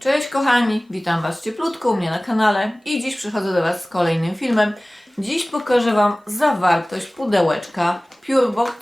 Cześć kochani, witam Was cieplutko u mnie na kanale i dziś przychodzę do Was z kolejnym filmem. Dziś pokażę Wam zawartość pudełeczka Purebox.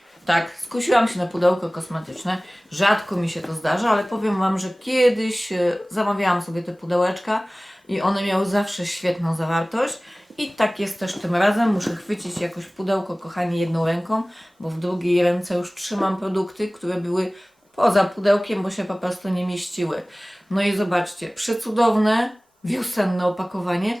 Tak, skusiłam się na pudełko kosmetyczne, rzadko mi się to zdarza, ale powiem Wam, że kiedyś e, zamawiałam sobie te pudełeczka i one miały zawsze świetną zawartość. I tak jest też tym razem. Muszę chwycić jakoś pudełko, kochani, jedną ręką, bo w drugiej ręce już trzymam produkty, które były poza pudełkiem, bo się po prostu nie mieściły. No i zobaczcie, przecudowne, wiosenne opakowanie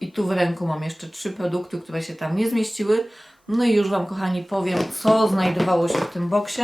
i tu w ręku mam jeszcze trzy produkty, które się tam nie zmieściły. No i już Wam, kochani, powiem, co znajdowało się w tym boksie.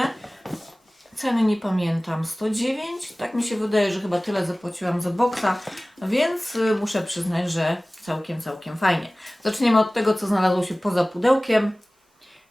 Ceny nie pamiętam, 109? Tak mi się wydaje, że chyba tyle zapłaciłam za boksa, więc y, muszę przyznać, że całkiem, całkiem fajnie. Zaczniemy od tego, co znalazło się poza pudełkiem.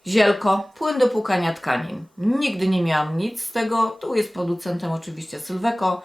Zielko, płyn do płukania tkanin. Nigdy nie miałam nic z tego. Tu jest producentem oczywiście Sylweko.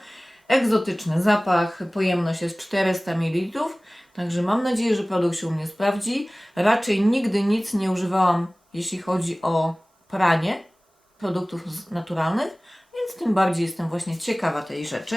Egzotyczny zapach, pojemność jest 400 ml. Także mam nadzieję, że produkt się u mnie sprawdzi. Raczej nigdy nic nie używałam, jeśli chodzi o pranie produktów naturalnych, więc tym bardziej jestem właśnie ciekawa tej rzeczy.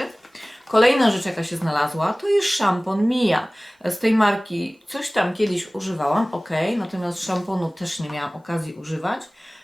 Kolejna rzecz, jaka się znalazła, to jest szampon Mia. Z tej marki coś tam kiedyś używałam, ok, natomiast szamponu też nie miałam okazji używać.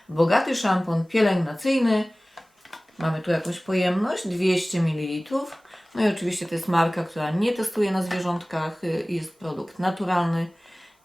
Bogaty szampon pielęgnacyjny, mamy tu jakąś pojemność, 200 ml. No i oczywiście to jest marka, która nie testuje na zwierzątkach, y, jest produkt naturalny.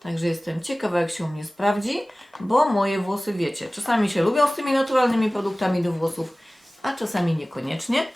Także jestem ciekawa, jak się u mnie sprawdzi, bo moje włosy, wiecie, czasami się lubią z tymi naturalnymi produktami do włosów, a czasami niekoniecznie.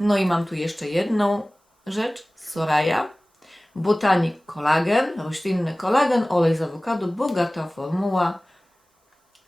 No i mam tu jeszcze jedną rzecz, Soraya. Botanik kolagen, roślinny kolagen, olej z awokado, bogata formuła.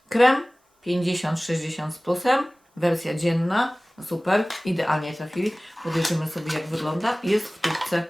Krem 50-60 z plusem, wersja dzienna, super, idealnie trafili. Podejrzymy sobie jak wygląda, jest w tubce.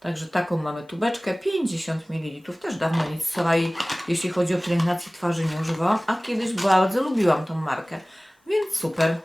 Także taką mamy tubeczkę, 50 ml. Też dawno nic z Sorai, jeśli chodzi o pielęgnację twarzy, nie używałam, a kiedyś bardzo lubiłam tą markę, więc super.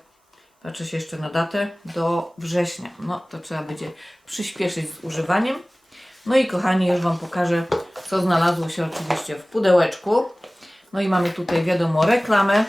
Patrzę się jeszcze na datę do września. No to trzeba będzie przyspieszyć z używaniem. No i kochani, już Wam pokażę, co znalazło się oczywiście w pudełeczku. No i mamy tutaj wiadomo reklamę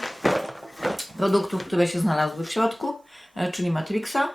produktów, które się znalazły w środku, e, czyli Matrixa.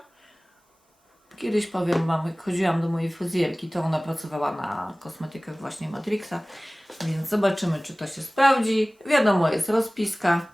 Kiedyś powiem Wam, jak chodziłam do mojej fryzjerki, to ona pracowała na kosmetykach właśnie Matrixa, więc zobaczymy, czy to się sprawdzi. Wiadomo, jest rozpiska.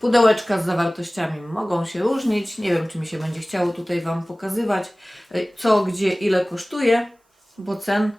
Pudełeczka z zawartościami mogą się różnić. Nie wiem, czy mi się będzie chciało tutaj Wam pokazywać, y, co, gdzie, ile kosztuje, bo cen,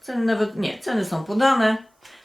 cen nawet, nie, ceny są podane.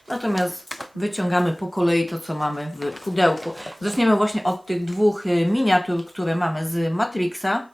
Natomiast wyciągamy po kolei to, co mamy w pudełku. Zaczniemy właśnie od tych dwóch y, miniatur, które mamy z Matrixa.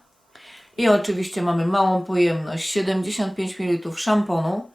I oczywiście mamy małą pojemność 75 ml szamponu.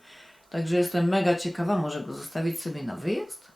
Także jestem mega ciekawa, może go zostawić sobie na wyjazd.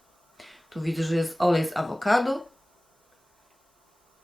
Tu widzę, że jest olej z awokado.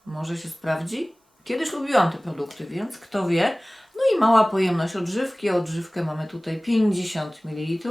Może się sprawdzi. Kiedyś lubiłam te produkty, więc kto wie. No i mała pojemność odżywki. Odżywkę mamy tutaj 50 ml.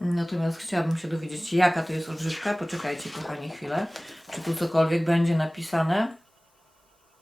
Natomiast chciałabym się dowiedzieć, jaka to jest odżywka. Poczekajcie, kochani, chwilę. Czy tu cokolwiek będzie napisane?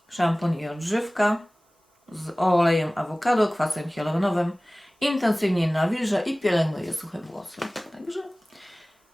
Szampon i odżywka z olejem awokado, kwasem hialuronowym. Intensywnie nawilża i pielęgnuje suche włosy. Także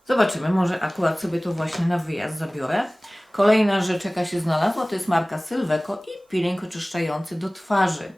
zobaczymy, może akurat sobie to właśnie na wyjazd zabiorę. Kolejna rzecz, jaka się znalazła, to jest marka Sylweko i peeling oczyszczający do twarzy.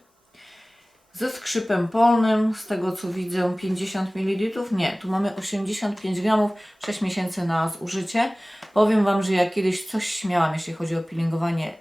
Ze skrzypem polnym, z tego co widzę, 50 ml. Nie, tu mamy 85 gramów, 6 miesięcy na zużycie. Powiem Wam, że ja kiedyś coś śmiałam, jeśli chodzi o peelingowanie,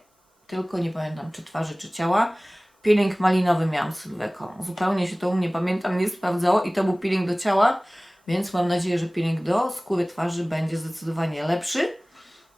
tylko nie pamiętam czy twarzy, czy ciała. Peeling malinowy miałam z. Zupełnie się to u mnie, pamiętam, nie sprawdzało i to był peeling do ciała, więc mam nadzieję, że peeling do skóry twarzy będzie zdecydowanie lepszy.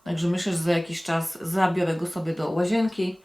Także myślę, że za jakiś czas zabiorę go sobie do łazienki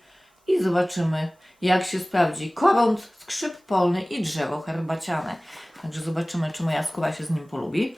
i zobaczymy, jak się sprawdzi koront, skrzyp polny i drzewo herbaciane. Także zobaczymy, czy moja skóra się z nim polubi.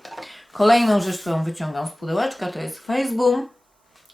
Kolejną rzecz, którą wyciągam z pudełeczka, to jest Faceboom.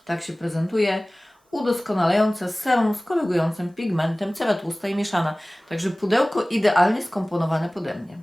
Tak się prezentuje. Udoskonalające serum z korygującym pigmentem, cera tłusta i mieszana. Także pudełko idealnie skomponowane pode mnie.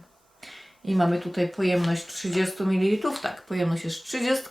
I mamy tutaj pojemność 30 ml. Tak, pojemność jest 30.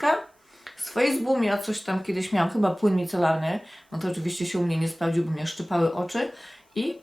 Z Facebooku ja coś tam kiedyś miałam, chyba płyn micelarny. No to oczywiście się u mnie nie sprawdził, bo mnie szczypały oczy. I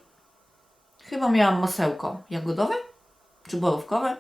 chyba miałam masełko jagodowe czy borówkowe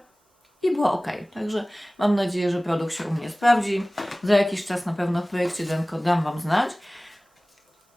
i było ok. Także mam nadzieję, że produkt się u mnie sprawdzi. Za jakiś czas na pewno w projekcie Denko dam Wam znać.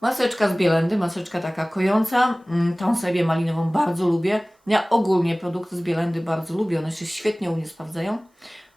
Maseczka z Bielendy, maseczka taka kojąca. Mm, Tą serię malinową bardzo lubię. Ja ogólnie produkty z Bielendy bardzo lubię, one się świetnie u mnie sprawdzają.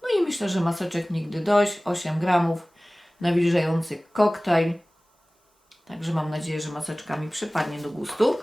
No i myślę, że maseczek nigdy dość. 8 gramów, nawilżający koktajl. Także mam nadzieję, że maseczka mi przypadnie do gustu.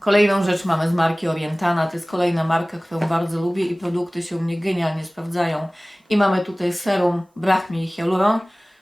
Kolejną rzecz mamy z marki Orientana. To jest kolejna marka, którą bardzo lubię i produkty się u mnie genialnie sprawdzają. I mamy tutaj serum Brachmi Hyaluron.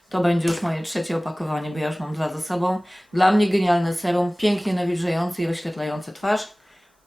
To będzie już moje trzecie opakowanie, bo ja już mam dwa za sobą. Dla mnie genialne serum, pięknie nawilżające i rozświetlające twarz.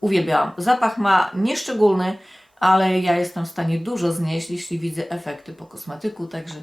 Uwielbiałam. Zapach ma nieszczególny, ale ja jestem w stanie dużo znieść, jeśli widzę efekty po kosmetyku, także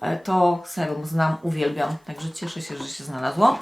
e, to serum znam, uwielbiam, także cieszę się, że się znalazło.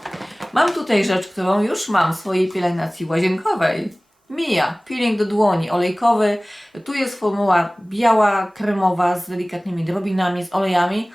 Mam tutaj rzecz, którą już mam w swojej pielęgnacji łazienkowej. Mija, peeling do dłoni, olejkowy. Tu jest formuła biała, kremowa, z delikatnymi drobinami, z olejami.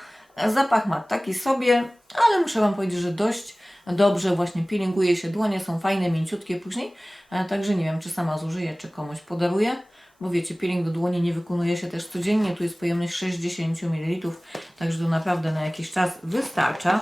Zapach ma taki sobie, ale muszę Wam powiedzieć, że dość dobrze właśnie peelinguje się dłonie, są fajne, mięciutkie później. E, Także nie wiem, czy sama zużyję, czy komuś podaruję. Bo wiecie, peeling do dłoni nie wykonuje się też codziennie. Tu jest pojemność 60 ml, także to naprawdę na jakiś czas wystarcza.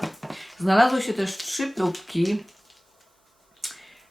Znalazły się też trzy próbki.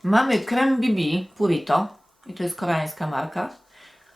Mamy krem BB Purito i to jest koreańska marka.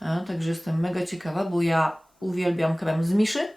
E, Także jestem mega ciekawa, bo ja uwielbiam krem z Miszy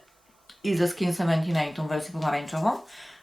i ze Skin 79, tą wersję pomarańczową.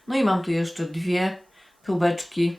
No i mam tu jeszcze dwie próbeczki.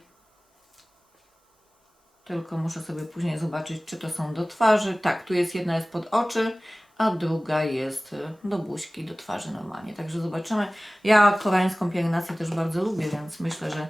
Tylko muszę sobie później zobaczyć, czy to są do twarzy. Tak, tu jest jedna jest pod oczy, a druga jest y, do buźki, do twarzy normalnie. Także zobaczymy. Ja koreańską pielęgnację też bardzo lubię, więc myślę, że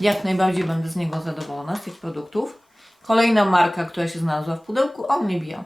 jak najbardziej będę z niego zadowolona, z tych produktów. Kolejna marka, która się znalazła w pudełku, Omnibia.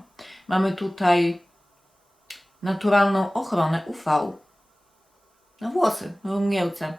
Mamy tutaj naturalną ochronę UV na włosy, w mgiełce.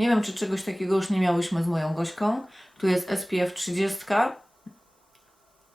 Nie wiem, czy czegoś takiego już nie miałyśmy z moją Gośką. Tu jest SPF 30.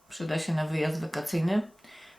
Przyda się na wyjazd wakacyjny.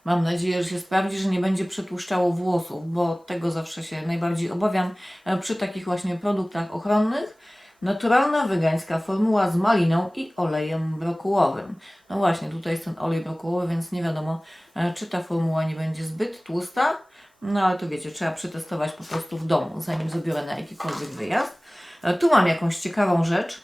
Mam nadzieję, że się sprawdzi, że nie będzie przetłuszczało włosów, bo tego zawsze się najbardziej obawiam e, przy takich właśnie produktach ochronnych. Naturalna wegańska formuła z maliną i olejem brokułowym. No właśnie, tutaj jest ten olej brokułowy, więc nie wiadomo, e, czy ta formuła nie będzie zbyt tłusta. No ale to wiecie, trzeba przetestować po prostu w domu, zanim zabiorę na jakikolwiek wyjazd. E, Tu mam jakąś ciekawą rzecz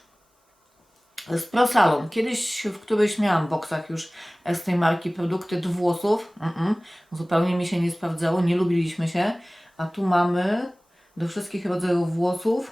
z ProSalon. Kiedyś w którymś miałam w boksach już z tej marki produkty do włosów. Mm-mm. Zupełnie mi się nie sprawdzało, nie lubiliśmy się. A tu mamy do wszystkich rodzajów włosów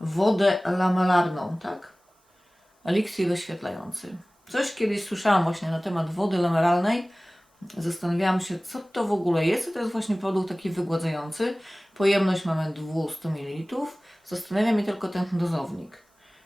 wodę lamalarną, tak? Eliksir rozświetlający. Coś kiedyś słyszałam właśnie na temat wody lameralnej. Zastanawiałam się, co to w ogóle jest. To jest właśnie produkt taki wygładzający. Pojemność mamy 200 ml. Zastanawia mnie tylko ten dozownik,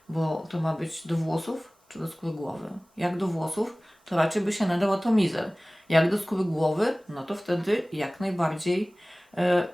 bo to ma być do włosów czy do skóry głowy. Jak do włosów, to raczej by się nadał atomizer. Jak do skóry głowy, no to wtedy jak najbardziej e,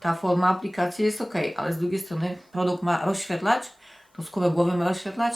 ta forma aplikacji jest ok, ale z drugiej strony produkt ma rozświetlać, to skórę głowy ma rozświetlać,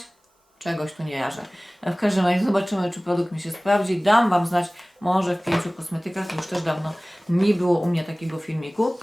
czegoś tu nie jarzę. W każdym razie zobaczymy, czy produkt mi się sprawdzi. Dam Wam znać, może w pięciu kosmetykach, już też dawno nie było u mnie takiego filmiku.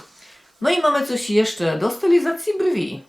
No i mamy coś jeszcze do stylizacji brwi.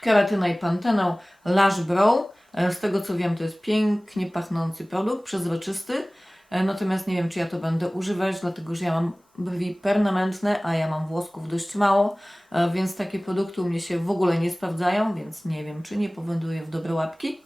Keratyna i panteną Lash Brow. E, Z tego co wiem, to jest pięknie pachnący produkt, przezroczysty. E, Natomiast nie wiem, czy ja to będę używać, dlatego że ja mam brwi permanentne, a ja mam włosków dość mało, e, więc takie produkty u mnie się w ogóle nie sprawdzają, więc nie wiem, czy nie powędruję w dobre łapki.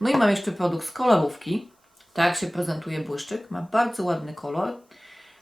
No i mam jeszcze produkt z kolorówki. Tak się prezentuje błyszczyk. Ma bardzo ładny kolor.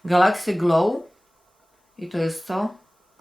Galaxy Glow. I to jest co?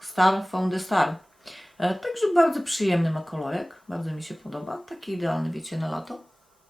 Star from the Star. E, Także bardzo przyjemny ma kolorek. Bardzo mi się podoba. Taki idealny, wiecie, na lato.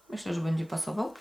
Myślę, że będzie pasował.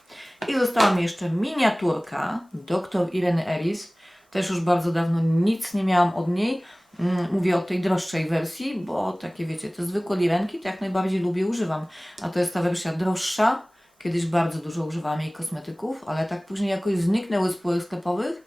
I została mi jeszcze miniaturka Dr. Ireny Eris. Też już bardzo dawno nic nie miałam od niej. Mm, Mówię o tej droższej wersji, bo takie wiecie, te zwykłe lirenki to jak najbardziej lubię, używam. A to jest ta wersja droższa. Kiedyś bardzo dużo używałam jej kosmetyków, ale tak później jakoś zniknęły z półek sklepowych.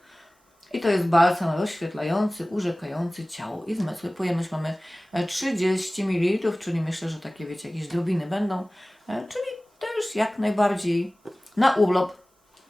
I to jest balsam rozświetlający, urzekający ciało i zmysły. Pojemność mamy e, 30 ml, czyli myślę, że takie wiecie, jakieś drobiny będą. E, Czyli też jak najbardziej na urlop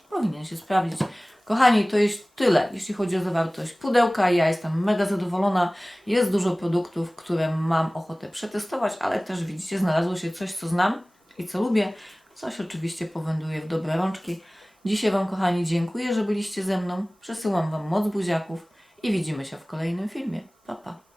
powinien się sprawdzić. Kochani, to jest tyle, jeśli chodzi o zawartość pudełka. Ja jestem mega zadowolona. Jest dużo produktów, które mam ochotę przetestować, ale też widzicie, znalazło się coś, co znam i co lubię. Coś oczywiście powędruje w dobre rączki. Dzisiaj Wam, kochani, dziękuję, że byliście ze mną. Przesyłam Wam moc buziaków i widzimy się w kolejnym filmie. Pa, pa.